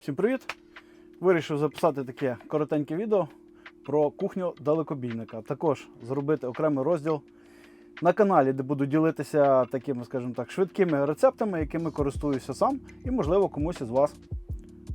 Всім привіт! Вирішив записати таке коротеньке відео про кухню далекобійника. Також зробити окремий розділ на каналі, де буду ділитися такими, скажімо так, швидкими рецептами, якими користуюся сам, і, можливо, комусь із вас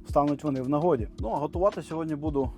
стануть вони в нагоді. Ну, а готувати сьогодні буду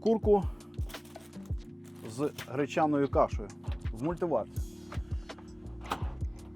курку з гречаною кашею в мультиварці.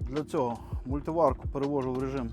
Для цього мультиварку перевожу в режим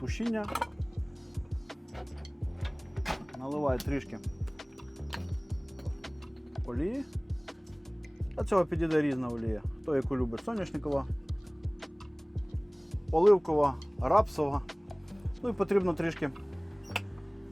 тушіння. Наливаю трішки олії. Для цього підійде різна олія. Хто яку любить соняшникова, оливкова, рапсова. Ну і потрібно трішки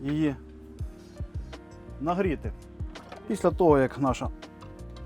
її нагріти. Після того, як наша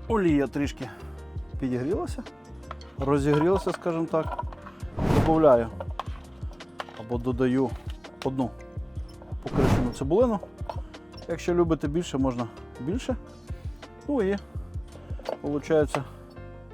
олія трішки підігрілася, розігрілася, скажімо так, додаю або додаю одну цибулину. Якщо любите більше, можна більше. Ну і виходить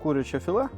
куряче філе.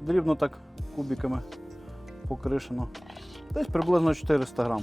Дрібно так кубиками покришено. Десь приблизно 400 грам.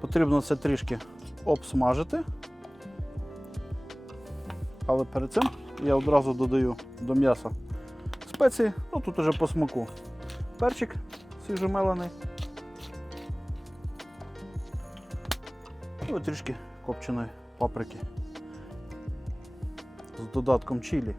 Потрібно це трішки обсмажити. Але перед цим я одразу додаю до м'яса спеції, ну тут уже по смаку. Перчик свіжомелений. І от трішки копченої паприки з додатком чилі.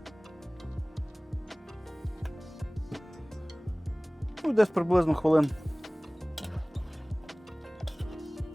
Ну, десь приблизно хвилин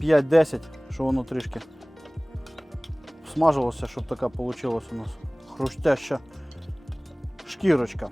5-10, що воно трішки смажилося, щоб така вийшла у нас хрустяща шкірочка.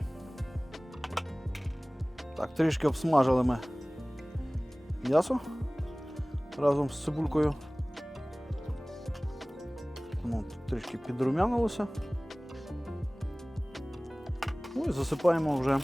Так, трішки обсмажили ми м'ясо разом з цибулькою. Ну, трішки підрумянилося. Ну і засипаємо вже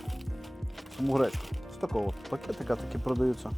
саму гречку. З такого пакетика такі продаються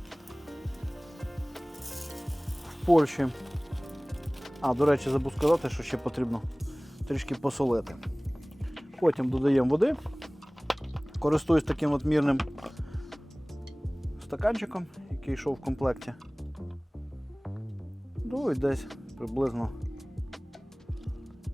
в Польщі. А, до речі, забув сказати, що ще потрібно трішки посолити. Потім додаємо води. Користуюсь таким от мірним стаканчиком, який йшов в комплекті. Ну і десь приблизно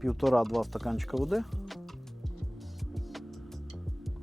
півтора-два стаканчика води.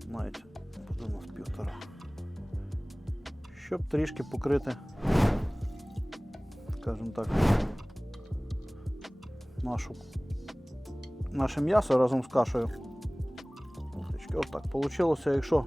Навіть у нас півтора. Щоб трішки покрити, скажімо так, нашу, наше м'ясо разом з кашею. Трішки Отак вийшло, якщо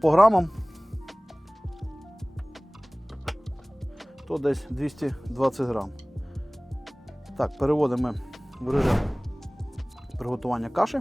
по грамам, то десь 220 грам. Так, переводимо в режим приготування каші.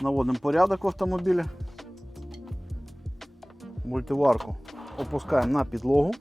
Наводимо порядок в автомобілі. Мультиварку опускаємо на підлогу.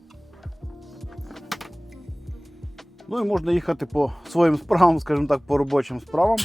Ну і можна їхати по своїм справам, скажімо так, по робочим справам.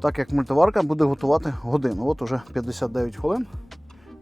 Так як мультиварка буде готувати годину. От уже 59 хвилин.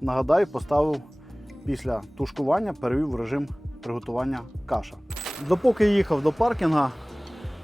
Нагадаю, поставив після тушкування, перевів в режим приготування каша. Допоки їхав до паркінга,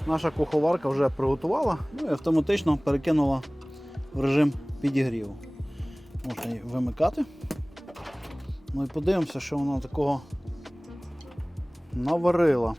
наша куховарка вже приготувала ну і автоматично перекинула в режим підігріву. Можна її вимикати. Ну і подивимося, що вона такого наварила.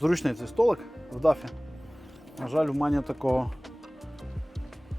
Зручний цей столик в дафі. На жаль, в мене такого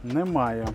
немає.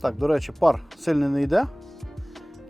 Так, до речі, пар сильно не йде.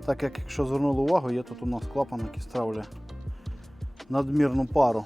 Так як, якщо звернули увагу, є тут у нас клапан, який стравлює надмірну пару.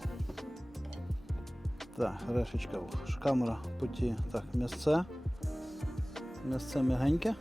Так, решечка, камера поті. Так, місце. Місце мягеньке.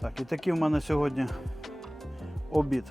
Так, і такий в мене сьогодні обід.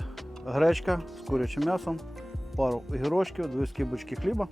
Гречка з курячим м'ясом, пару огірочків, дві скибочки хліба.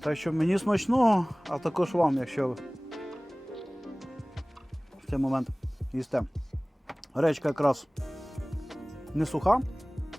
Так що мені смачного, а також вам, якщо в цей момент їсте. Гречка якраз не суха,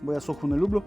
бо я суху не люблю.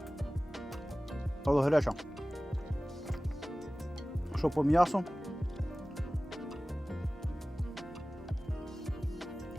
Але гаряча. Що по м'ясу?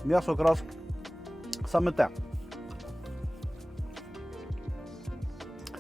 М'ясо якраз саме те.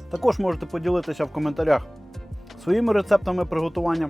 Також можете поділитися в коментарях своїми рецептами приготування.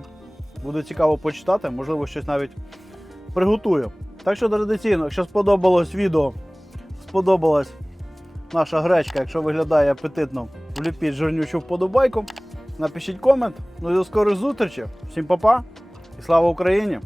Буде цікаво почитати, можливо, щось навіть приготую. Так що традиційно, якщо сподобалось відео, сподобалась наша гречка, якщо виглядає апетитно, вліпіть жирнючу вподобайку, напишіть комент. Ну і до скорих зустрічей. Всім па-па і слава Україні!